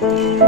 Música